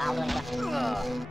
Ăn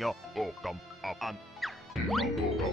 yo ô cộng ọp anh Go, go,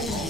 go.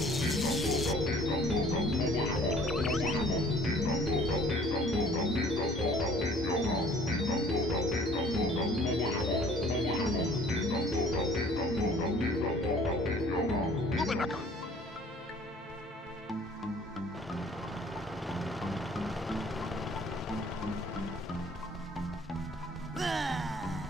Huh?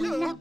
みん。な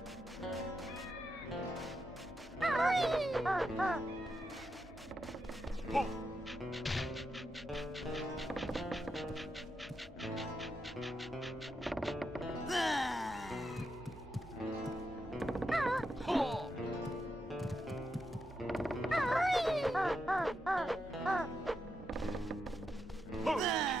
Oh!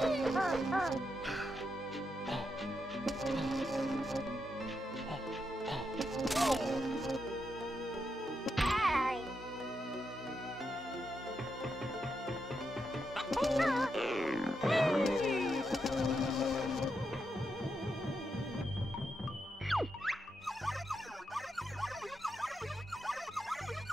嗯嗯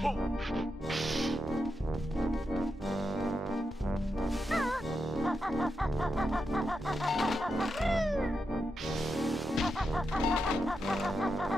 Ha ha ha ha!